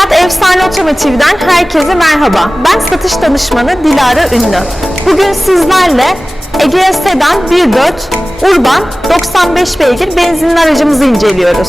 Efsane Otomotiv'den herkese merhaba. Ben satış danışmanı Dilara Ünlü. Bugün sizlerle Egea Sedan 1.4 Urban 95 beygir benzinli aracımızı inceliyoruz.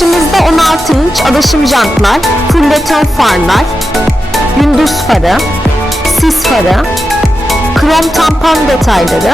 Aracımızda 16 inç adaşım jantlar, fulletör farlar, gündüz farı, sis farı, krom tampon detayları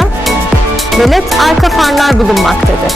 ve led arka farlar bulunmaktadır.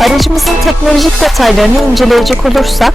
Aracımızın teknolojik detaylarını inceleyecek olursak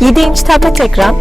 7 inç tablet ekran,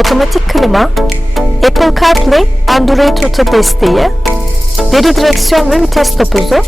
otomatik klima, Apple CarPlay, Android Auto desteği, deri direksiyon ve vites topuzu,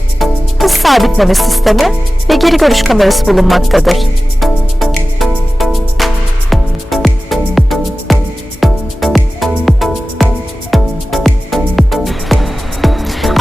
hız sabitleme sistemi ve geri görüş kamerası bulunmaktadır.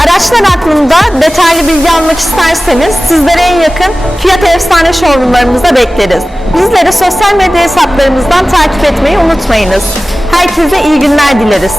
Araçlar hakkında detaylı bilgi almak isterseniz sizlere en yakın Fiyat Efsane showroomlarımızda bekleriz. Bizleri sosyal medya hesaplarımızdan takip etmeyi unutmayınız. Herkese iyi günler dileriz.